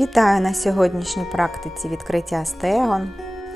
Вітаю на сьогоднішній практиці відкриття стегон.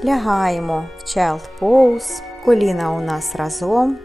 Лягаємо в Child Pose, коліна у нас разом,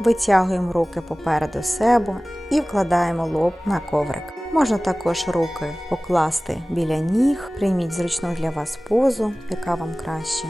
витягуємо руки попереду себе і вкладаємо лоб на коврик. Можна також руки покласти біля ніг, прийміть зручну для вас позу, яка вам краще.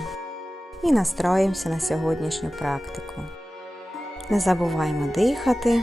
І настроїмося на сьогоднішню практику. Не забуваємо дихати.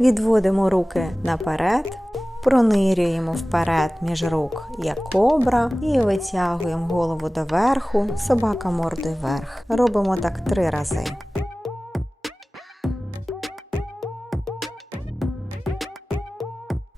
Відводимо руки наперед, пронирюємо вперед між рук, як кобра, і витягуємо голову доверху, собака мордою вверх. Робимо так три рази.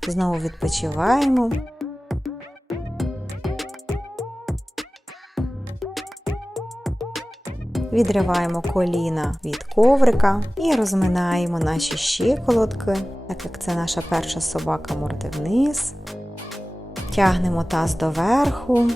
Знову відпочиваємо. Відриваємо коліна від коврика і розминаємо наші щиколотки, так як це наша перша собака морди вниз. Тягнемо таз доверху.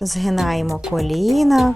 Згинаємо коліна,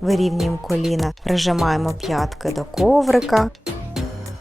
вирівнюємо коліна, прижимаємо п'ятки до коврика,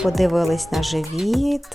подивились на живіт.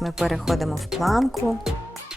Ми переходимо в планку.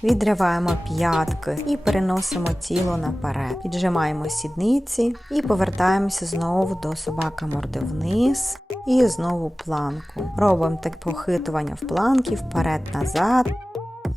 Відриваємо п'ятки і переносимо тіло наперед. Піджимаємо сідниці і повертаємося знову до собака морди вниз і знову планку. Робимо так похитування в планки вперед-назад.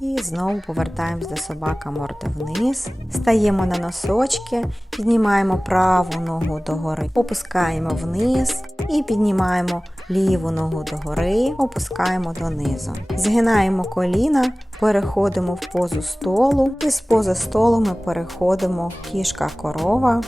І знову повертаємось до собака морди вниз. Стаємо на носочки, піднімаємо праву ногу догори, опускаємо вниз і піднімаємо ліву ногу догори, опускаємо донизу. Згинаємо коліна, переходимо в позу столу, і з пози столу ми переходимо кішка корова,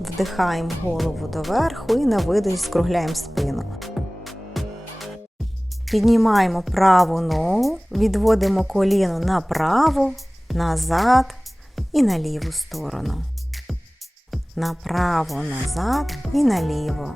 вдихаємо голову доверху і на видих скругляємо спину. Піднімаємо праву ногу, відводимо коліно направо, назад і на ліву сторону. Направо, назад і наліво.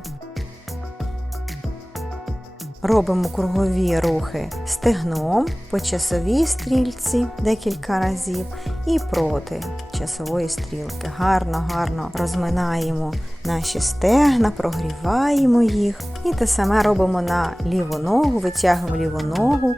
Робимо кругові рухи стегном по часовій стрільці декілька разів і проти часової стрілки. Гарно, гарно розминаємо наші стегна, прогріваємо їх. І те саме робимо на ліву ногу, витягуємо ліву ногу,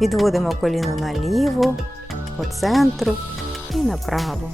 відводимо коліно наліво, по центру і направо.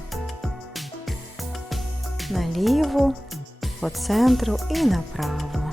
Наліво, по центру і направо.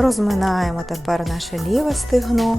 Розминаємо тепер наше ліве стегно,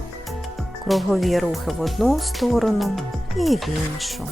кругові рухи в одну сторону і в іншу.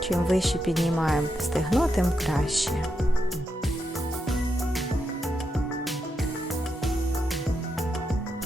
Чим вище піднімаємо стегно, тим краще.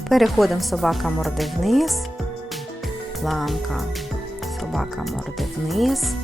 Переходимо собака морди вниз, планка, собака морди вниз.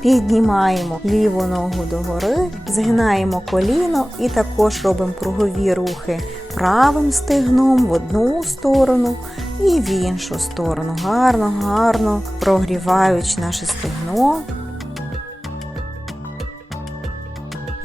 Піднімаємо ліву ногу догори, згинаємо коліно і також робимо кругові рухи правим стигном в одну сторону і в іншу сторону. Гарно, гарно прогріваючи наше стегно.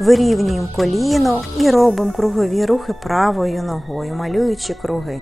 Вирівнюємо коліно і робимо кругові рухи правою ногою, малюючи круги.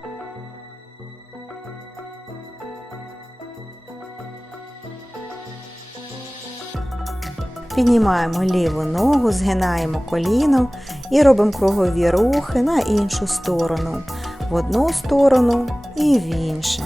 Піднімаємо ліву ногу, згинаємо коліно і робимо кругові рухи на іншу сторону, в одну сторону і в іншу.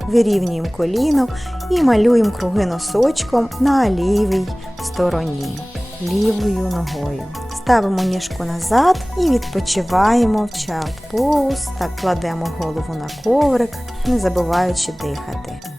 Вирівнюємо коліно і малюємо круги носочком на лівій стороні, лівою ногою. Ставимо ніжку назад і відпочиваємо в child pose. Так кладемо голову на коврик, не забуваючи дихати.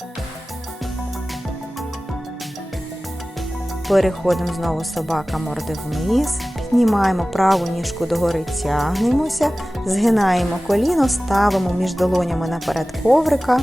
Переходимо знову собака морди вниз, піднімаємо праву ніжку догори, тягнемося, згинаємо коліно, ставимо між долонями наперед коврика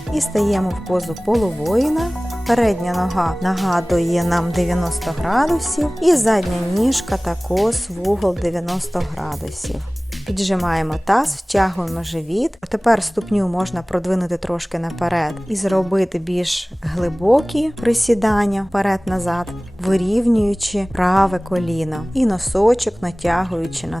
і стаємо в позу половоїна. Передня нога нагадує нам 90 градусів і задня ніжка також в угол 90 градусів. Піджимаємо таз, втягуємо живіт. Тепер ступню можна продвинути трошки наперед і зробити більш глибокі присідання вперед-назад, вирівнюючи праве коліно і носочок натягуючи на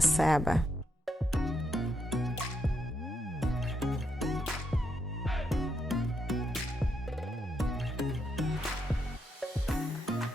себе.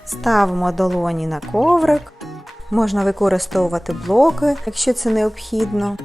Ставимо долоні на коврик. Можна використовувати блоки, якщо це необхідно.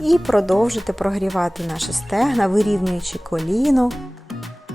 І продовжити прогрівати наші стегна, вирівнюючи коліно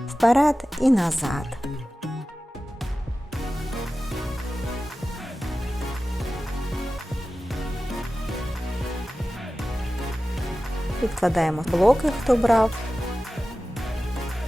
вперед і назад. Відкладаємо блоки, хто брав.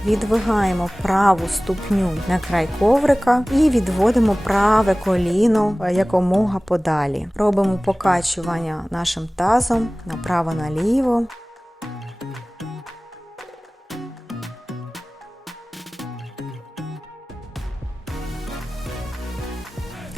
Відвигаємо праву ступню на край коврика і відводимо праве коліно якомога подалі. Робимо покачування нашим тазом направо-наліво.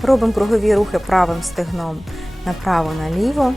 Робимо кругові рухи правим стегном направо-наліво.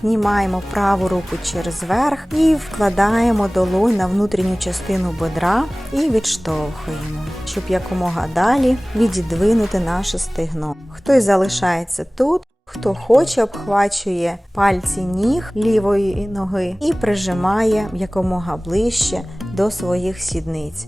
Піднімаємо праву руку через верх і вкладаємо долонь на внутрішню частину бедра і відштовхуємо, щоб якомога далі відідвинути наше стегно. Хтось залишається тут, хто хоче, обхвачує пальці ніг лівої ноги і прижимає якомога ближче до своїх сідниць.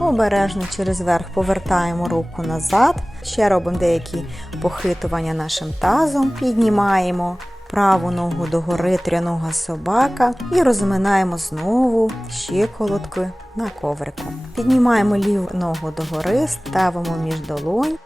Обережно через верх повертаємо руку назад. Ще робимо деякі похитування нашим тазом. Піднімаємо праву ногу догори трянога собака і розминаємо знову щиколотки на коврику. Піднімаємо ліву ногу догори, ставимо між долонь.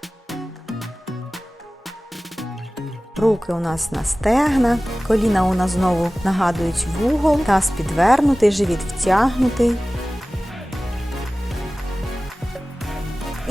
Руки у нас на стегна, коліна у нас знову нагадують вугол, таз підвернутий, живіт втягнутий.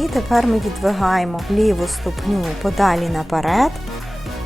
І тепер ми відвигаємо ліву ступню подалі наперед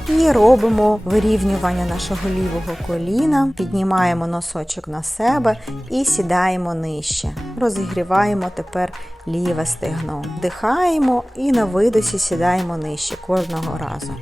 і робимо вирівнювання нашого лівого коліна, піднімаємо носочок на себе і сідаємо нижче. Розігріваємо тепер ліве стегно. Вдихаємо і на видосі сідаємо нижче кожного разу.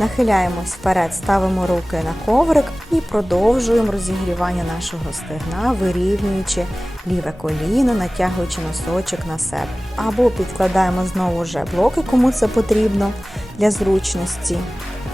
Нахиляємось вперед, ставимо руки на коврик і продовжуємо розігрівання нашого стегна, вирівнюючи ліве коліно, натягуючи носочок на себе. Або підкладаємо знову вже блоки, кому це потрібно для зручності.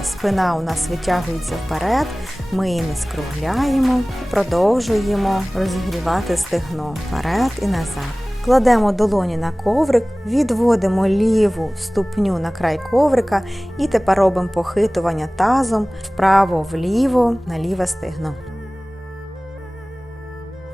Спина у нас витягується вперед, ми її не скругляємо продовжуємо розігрівати стегно вперед і назад. Кладемо долоні на коврик, відводимо ліву ступню на край коврика і тепер робимо похитування тазом вправо-вліво на ліве стегно.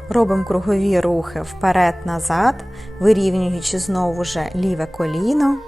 Робимо кругові рухи вперед-назад, вирівнюючи знову ж ліве коліно,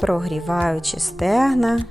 прогріваючи стегна,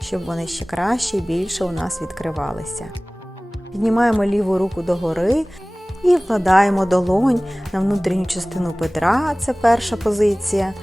щоб вони ще краще і більше у нас відкривалися. Піднімаємо ліву руку догори, і вкладаємо долонь на внутрішню частину бедра, це перша позиція.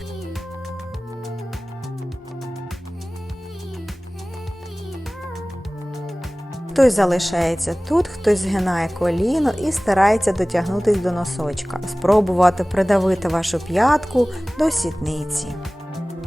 Хтось залишається тут, хтось згинає коліно і старається дотягнутися до носочка. Спробувати придавити вашу п'ятку до сітниці.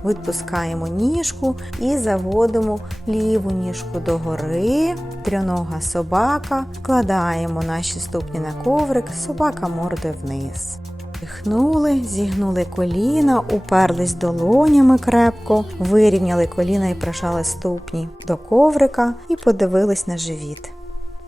Відпускаємо ніжку і заводимо ліву ніжку догори, трьонога собака, вкладаємо наші ступні на коврик, собака мордою вниз. Дихнули, зігнули коліна, уперлись долонями крепко, вирівняли коліна і прижали ступні до коврика і подивились на живіт.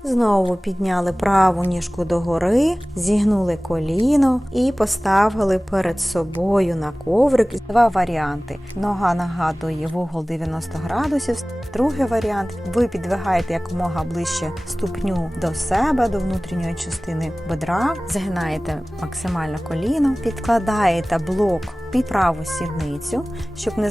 Знову підняли праву ніжку догори, зігнули коліно і поставили перед собою на коврик два варіанти. Нога нагадує вугол 90 градусів. Другий варіант ви підвигаєте якомога ближче ступню до себе, до внутрішньої частини бедра, згинаєте максимально коліно, підкладаєте блок під праву сідницю, щоб не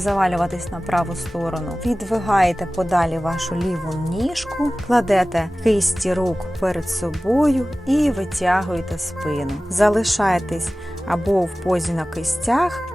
завалюватись на праву сторону. Відвигаєте подалі вашу ліву ніжку, кладете кисті рук перед собою і витягуєте спину. Залишаєтесь або в позі на кистях,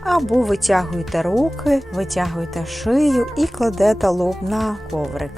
або витягуєте руки, витягуєте шию і кладете лоб на коврик.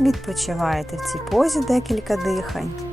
Відпочиваєте в цій позі декілька дихань.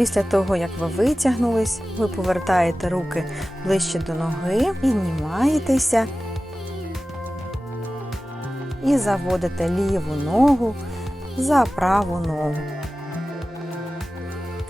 Після того, як ви витягнулись, ви повертаєте руки ближче до ноги, піднімаєтеся і заводите ліву ногу за праву ногу.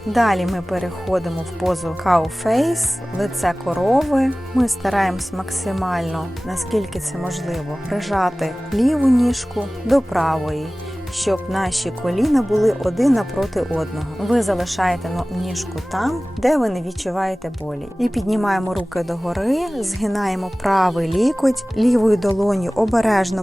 Далі ми переходимо в позу cow face, лице корови. Ми стараємось максимально, наскільки це можливо, прижати ліву ніжку до правої, щоб наші коліна були один напроти одного. Ви залишаєте ніжку там, де ви не відчуваєте болі. І піднімаємо руки догори, згинаємо правий лікоть, лівою долоню обережно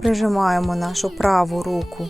прижимаємо нашу праву руку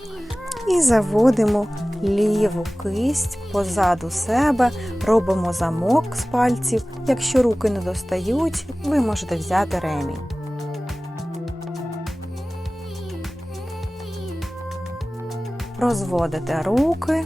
і заводимо ліву кисть позаду себе, робимо замок з пальців. Якщо руки не достають, ви можете взяти ремінь. Розводите руки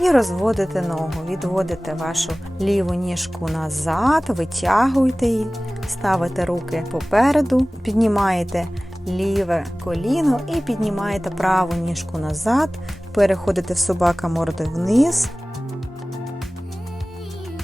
і розводите ногу. Відводите вашу ліву ніжку назад, витягуйте її, ставите руки попереду, піднімаєте ліве коліно і піднімаєте праву ніжку назад, переходите в собака мордою вниз.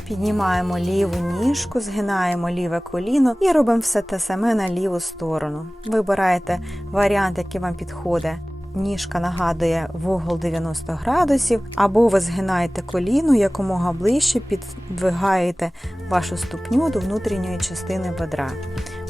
Піднімаємо ліву ніжку, згинаємо ліве коліно і робимо все те саме на ліву сторону. Вибираєте варіант, який вам підходить. Ніжка нагадує вугол 90 градусів, або ви згинаєте коліно якомога ближче, піддвигаєте вашу ступню до внутрішньої частини бедра.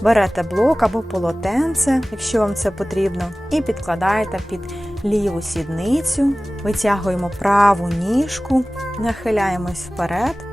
Берете блок або полотенце, якщо вам це потрібно, і підкладаєте під ліву сідницю, витягуємо праву ніжку, нахиляємось вперед,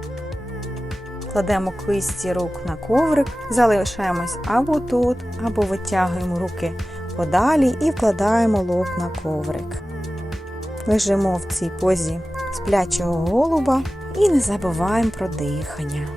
кладемо кисті рук на коврик, залишаємось або тут, або витягуємо руки подалі і вкладаємо лоб на коврик. Лежимо в цій позі сплячого голуба і не забуваємо про дихання.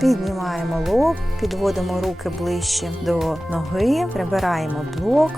Піднімаємо лоб, підводимо руки ближче до ноги, прибираємо блок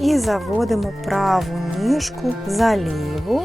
і заводимо праву ніжку за ліву.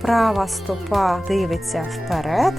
Права стопа дивиться вперед.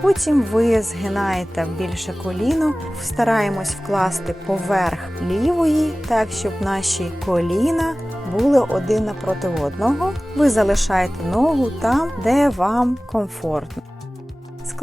Потім ви згинаєте більше коліно, стараємось вкласти поверх лівої, так, щоб наші коліна були один напроти одного. Ви залишаєте ногу там, де вам комфортно.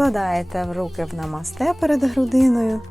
Складаєте руки в намасте перед грудиною,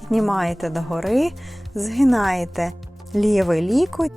піднімаєте догори, згинаєте лівий лікоть,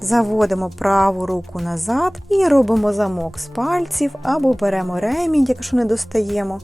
заводимо праву руку назад і робимо замок з пальців або беремо ремінь, якщо не достаємо.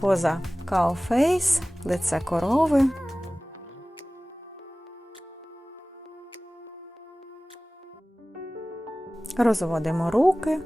Поза cow face, лице корови. Розводимо руки.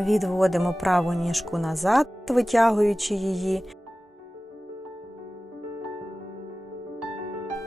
Відводимо праву ніжку назад, витягуючи її.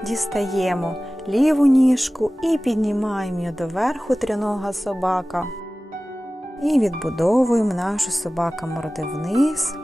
Дістаємо ліву ніжку і піднімаємо її доверху тринога собака. І відбудовуємо нашу собака морди вниз,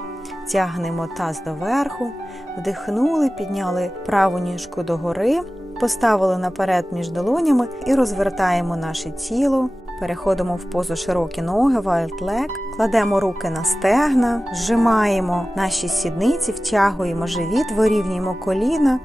тягнемо таз доверху, вдихнули, підняли праву ніжку догори, поставили наперед між долонями і розвертаємо наше тіло Переходимо в позу широкі ноги, wild leg, кладемо руки на стегна, зжимаємо наші сідниці, втягуємо живіт, вирівнюємо коліна.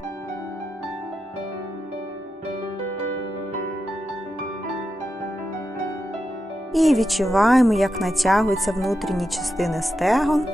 І відчуваємо, як натягуються внутрішні частини стегон.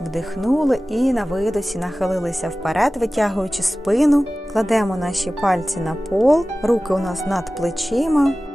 Вдихнули і на видосі нахилилися вперед, витягуючи спину, кладемо наші пальці на пол, руки у нас над плечима.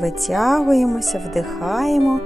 Витягуємося, вдихаємо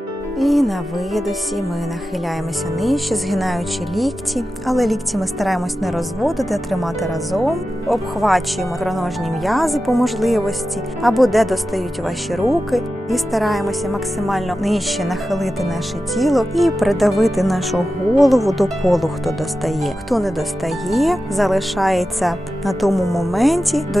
І на видосі ми нахиляємося нижче, згинаючи лікті, але лікті ми стараємось не розводити, а тримати разом. Обхвачуємо ікроножні м'язи по можливості, або де достають ваші руки, і стараємося максимально нижче нахилити наше тіло і придавити нашу голову до полу, хто достає. Хто не достає, залишається на тому моменті, до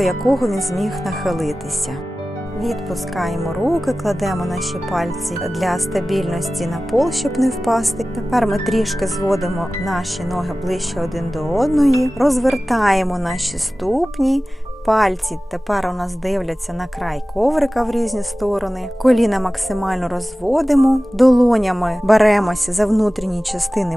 якого він зміг нахилитися. Відпускаємо руки, кладемо наші пальці для стабільності на пол, щоб не впасти. Тепер ми трішки зводимо наші ноги ближче один до одної, розвертаємо наші ступні. Пальці тепер у нас дивляться на край коврика в різні сторони. Коліна максимально розводимо, долонями беремося за внутрішні частини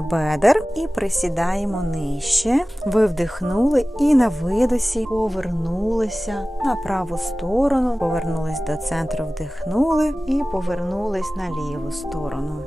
бедер і присідаємо нижче. Ви вдихнули і на видосі повернулися на праву сторону, повернулись до центру, вдихнули і повернулись на ліву сторону.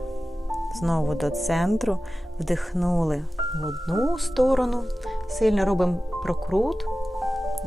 Знову до центру, вдихнули в одну сторону, сильно робимо прокрут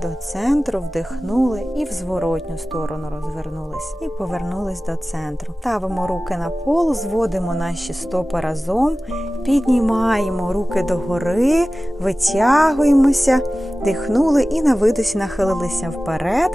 до центру, вдихнули і в зворотню сторону розвернулись. І повернулись до центру. Ставимо руки на пол, зводимо наші стопи разом, піднімаємо руки догори, витягуємося, дихнули і на видосі нахилилися вперед.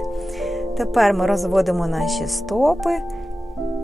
Тепер ми розводимо наші стопи.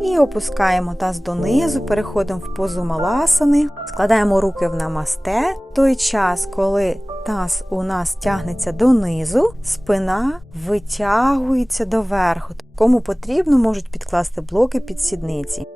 І опускаємо таз донизу, переходимо в позу маласани, складаємо руки в намасте. В той час, коли таз у нас тягнеться донизу, спина витягується доверху. Кому потрібно, можуть підкласти блоки під сідниці.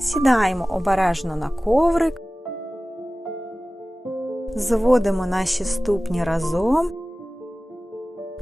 Сідаємо обережно на коврик, зводимо наші ступні разом.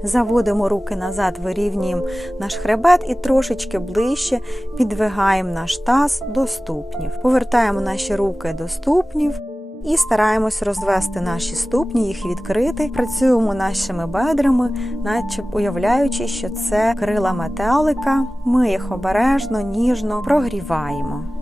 Заводимо руки назад, вирівнюємо наш хребет і трошечки ближче підвигаємо наш таз до ступнів. Повертаємо наші руки до ступнів і стараємось розвести наші ступні, їх відкрити. Працюємо нашими бедрами, наче уявляючи, що це крила метелика. Ми їх обережно, ніжно прогріваємо.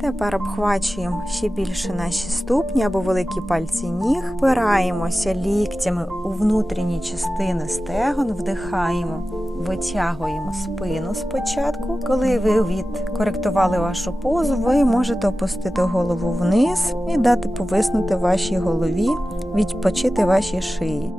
Тепер обхвачуємо ще більше наші ступні або великі пальці ніг, впираємося ліктями у внутрішні частини стегон, вдихаємо, витягуємо спину спочатку. Коли ви відкоректували вашу позу, ви можете опустити голову вниз і дати повиснути вашій голові, відпочити вашій шиї.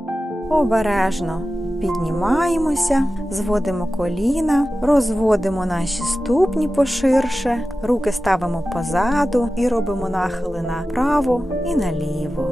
Обережно Піднімаємося, зводимо коліна, розводимо наші ступні поширше, руки ставимо позаду і робимо нахили направо і наліво.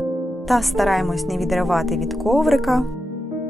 Та стараємось не відривати від коврика.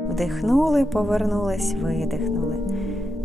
Вдихнули, повернулись, видихнули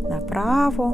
направо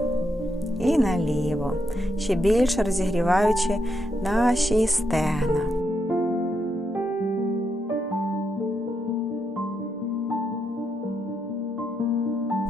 і наліво, ще більше розігріваючи наші стегна.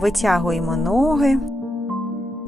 Витягуємо ноги,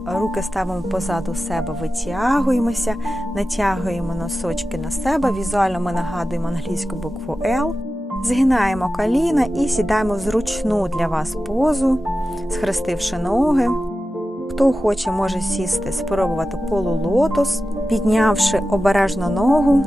руки ставимо позаду себе, витягуємося, натягуємо носочки на себе. Візуально ми нагадуємо англійську букву L. Згинаємо коліна і сідаємо в зручну для вас позу, схрестивши ноги. Хто хоче, може сісти, спробувати полулотос, піднявши обережно ногу.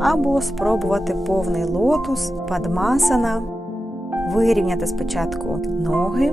Або спробувати повний лотос, падмасана вирівняти спочатку ноги,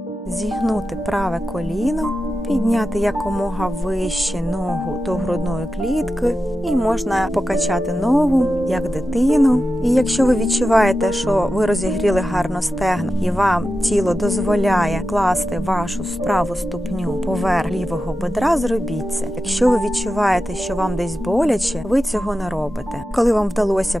зігнути праве коліно підняти якомога вище ногу до грудної клітки, і можна покачати ногу як дитину. І якщо ви відчуваєте, що ви розігріли гарно стегна, і вам тіло дозволяє класти вашу праву ступню поверх лівого бедра, зробіть це. Якщо ви відчуваєте, що вам десь боляче, ви цього не робите. Коли вам вдалося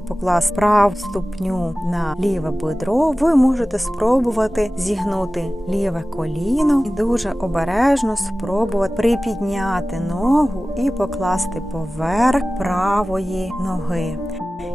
покласти праву ступню на ліве бедро, ви можете спробувати зігнути ліве коліно і дуже обережно спробувати припідняти ногу і покласти поверх правої ноги.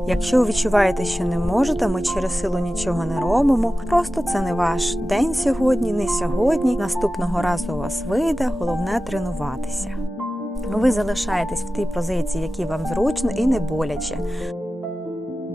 Якщо ви відчуваєте, що не можете, ми через силу нічого не робимо. Просто це не ваш день сьогодні, не сьогодні. Наступного разу у вас вийде, головне тренуватися. Ви залишаєтесь в тій позиції, які вам зручно і не боляче.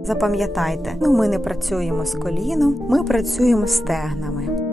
Запам'ятайте, ну ми не працюємо з коліном, ми працюємо з стегнами.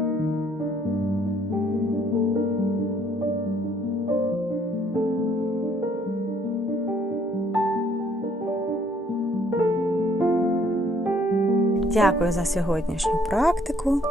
Дякую за сьогоднішню практику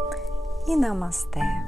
і намасте!